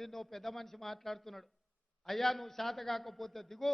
నిన్ను పెద్ద మనిషి మాట్లాడుతున్నాడు. అయ్యా నువ్వు శాత కాకపోతే దిగు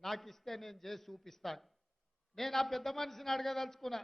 నాకు ఇస్తే నేను చేసి చూపిస్తాను. నేను ఆ పెద్ద మనిషిని అడగదలుచుకున్నా.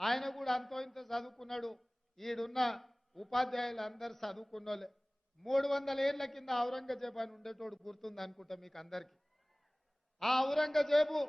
ఆయన కూడా అంతో ఇంత చదువుకున్నాడు. ఈడున్న ఉపాధ్యాయులు అందరు చదువుకున్నోళ్ళే. మూడు వందల ఏళ్ళ కింద ఔరంగజేబు అని ఉండేటోడు గుర్తుంది అనుకుంటా మీకు అందరికీ. ఆ ఔరంగజేబు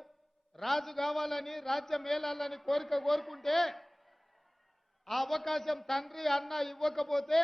రాజు కావాలని రాజ్యం మేలాలని కోరిక కోరుకుంటే ఆ అవకాశం తండ్రి అన్న ఇవ్వకపోతే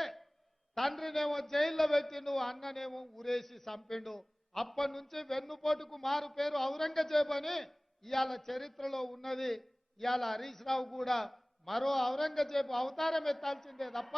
తండ్రినేమో జైల్లో పెట్టిండు అన్ననేమో ఊరేసి చంపిండు. అప్పటి నుంచి వెన్నుపోటుకు మారు పేరు ఔరంగజేబు అని ఇవాళ చరిత్రలో ఉన్నది. ఇవాళ హరీష్ రావు కూడా మరో ఔరంగజేబు అవతారం ఎత్తాల్సిందే తప్ప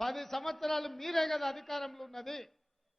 పది సంవత్సరాలు మీరే కదా అధికారంలో ఉన్నది.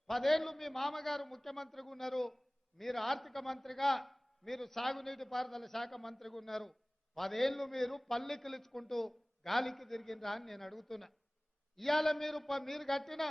పదేళ్ళు మీ మామగారు ముఖ్యమంత్రిగా ఉన్నారు. మీరు ఆర్థిక మంత్రిగా మీరు సాగునీటి పారుదల శాఖ మంత్రిగా ఉన్నారు. పదేళ్ళు మీరు పల్లెకిలుచుకుంటూ గాలికి తిరిగినరా అని నేను అడుగుతున్నా. ఇవాళ మీరు మీరు కట్టిన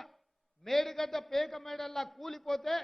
మేడిగడ్డ పేక మేడల్లా కూలిపోతే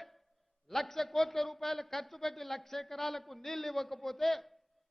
లక్ష కోట్ల రూపాయలు ఖర్చు పెట్టి లక్ష ఎకరాలకు నీళ్ళు ఇవ్వకపోతే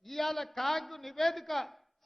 ఇవాళ కాగు నివేదిక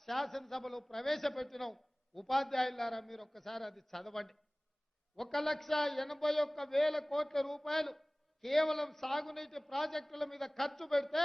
శాసనసభలో ప్రవేశపెట్టినాం. ఉపాధ్యాయులారా మీరు ఒక్కసారి అది చదవండి. ఒక లక్ష ఎనభై ఒక్క వేల కోట్ల రూపాయలు కేవలం సాగునీటి ప్రాజెక్టుల మీద ఖర్చు పెడితే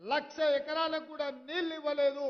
లక్ష ఎకరాలకు కూడా నీళ్ళు ఇవ్వలేదు.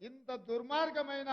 ఇంత దుర్మార్గమైన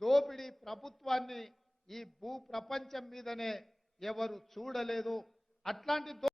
దోపిడీ ప్రభుత్వాన్ని ఈ భూ ప్రపంచం మీదనే ఎవరు చూడలేదు. అట్లాంటి దో-